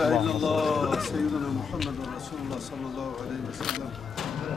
ilahe illallah seyyidina Muhammedun Resulullah sallallahu aleyhi ve sellem.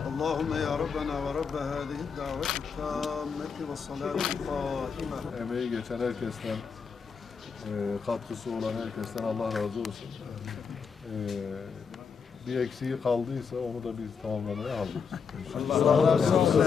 Allahümme ya Rabbena ve Rabbe hâzihi davet-i tâmmeti ve salâtu fâhime. Emeği geçen herkesten, e, katkısı olan herkesten Allah razı olsun. E, bir eksiği kaldıysa onu da biz tamamlamaya hazırız. Allah razı olsun.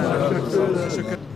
Teşekkür ederim.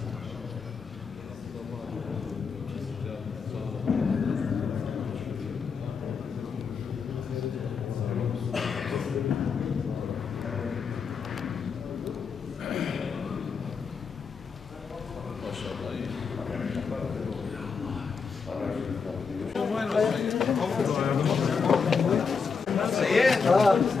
Var etsin.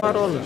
Sağ olun.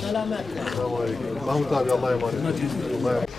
Selamünaleyküm. Mahmut abi Allah'a emanet. Allah'a emanet.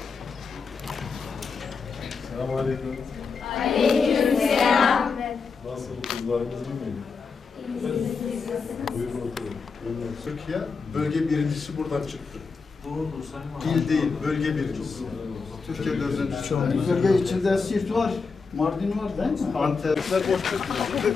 Selamünaleyküm. Aleykümselam. Nasıl kızlarımız iyi miydi? Buyurun oturun. Türkiye bölge birincisi buradan çıktı. İl değil, bölge birincisi. Türkiye dördüncüsü. Bölge içinde Siirt var, Mardin var değil mi? Antepler boş çıkmıyor.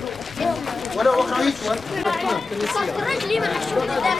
صف رجلي من الشغل قدام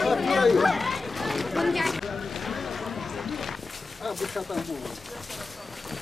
Ha bu çatan bu.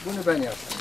Bunu ben yaptım.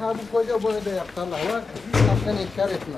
Ha bu koca bunu da yaptı Allah var. Hakkını inkar etme.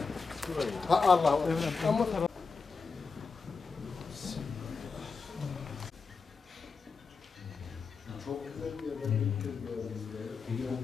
Ha Allah var. Ama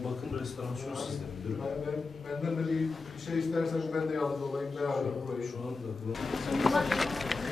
Bakım restorasyon sistemi değil mi? Ben, benden de bir şey isterseniz ben de yardımcı olayım. Beraber burayı. Şu anda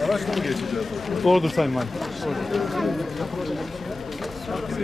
Araçla mı geçeceğiz? Doğrudur Sayın Valim. Kaç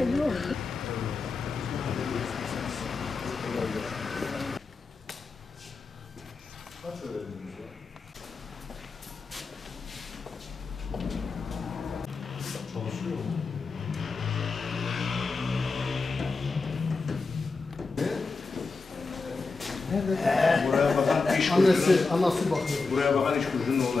Buraya bakan iş annesi, kurucunun, anası bakıyor. buraya bakan iş kurucunun oğlu.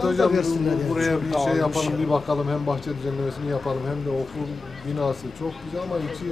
Hocam bu- buraya bir şey yapalım, bir bakalım. Hem bahçe düzenlemesini yapalım hem de okul binası çok güzel ama içi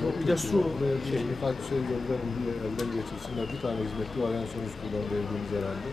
çok bir de su. Buraya bir, birkaç şey gönderin diye elden geçirsinler. Bir tane hizmetli var en son üst kuldan verdiğimiz herhalde.